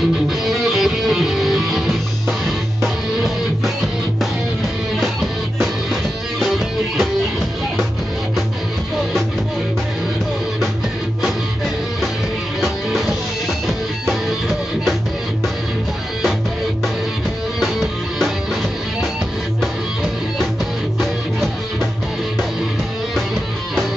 Thank you.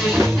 Thank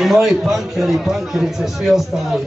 i moji pankeri, pankerice, svi ostali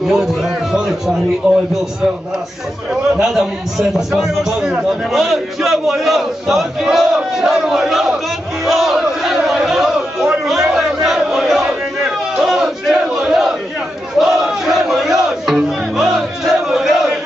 ljudi, alkoholičari, ovo je bilo sve od nas. Nadam se da smo vas zabavili dobro. Hoćemo još! Hoćemo još! Hoćemo još! Hoćemo još! Hoćemo još! Hoćemo još! Hoćemo još!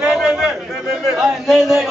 Ne, ne, ne, ne, ne, ne. Aj, ne, ne,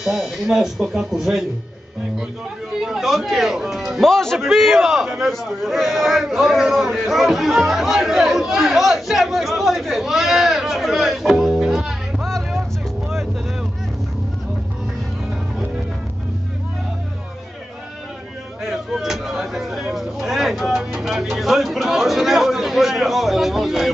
Šta, ima još ko kakvu želju? Može piva! Hoćemo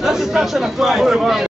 Da